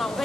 on va.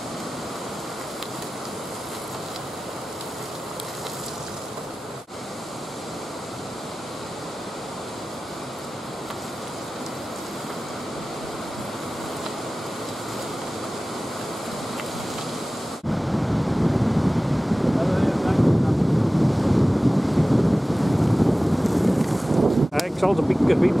Zal het een beetje weten.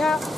Yeah.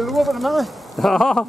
Det lurer på det med. Ja.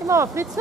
Immer Fritze.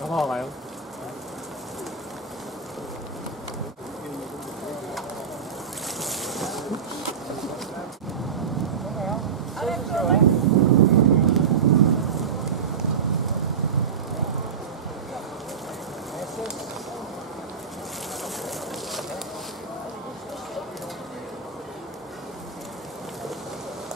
Komm mal rein.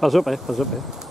Passou bem, passou bem.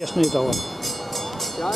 Eerst niet al. Ja,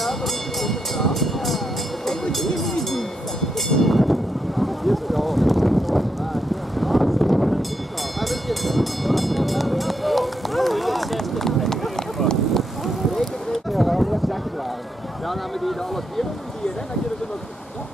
dan hebben die alle vier hier, hè? Dan kunnen ze nog,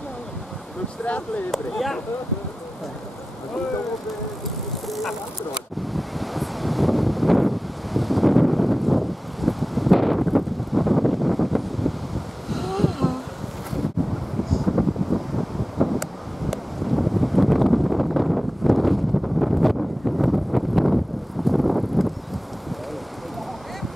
nog straat leveren. Ja.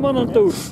Toer. Respect hebben die niet.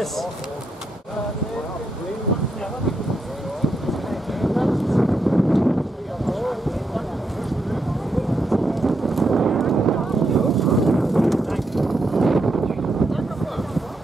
Zes.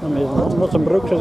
Dan is het omdat zijn broek zo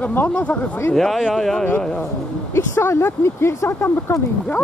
een man of een vriend. Ja, ja, ja, ja, ja. Ik zou net niet keer zat aan de kanin, ja?